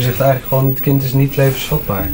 dokter zegt eigenlijk gewoon, het kind is niet levensvatbaar.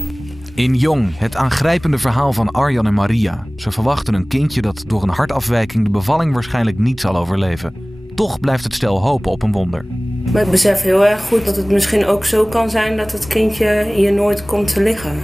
In Jong, het aangrijpende verhaal van Arjan en Maria. Ze verwachten een kindje dat door een hartafwijking de bevalling waarschijnlijk niet zal overleven. Toch blijft het stel hopen op een wonder. Maar ik besef heel erg goed dat het misschien ook zo kan zijn dat het kindje hier nooit komt te liggen.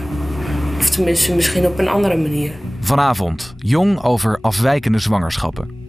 Of tenminste misschien op een andere manier. Vanavond, Jong over afwijkende zwangerschappen.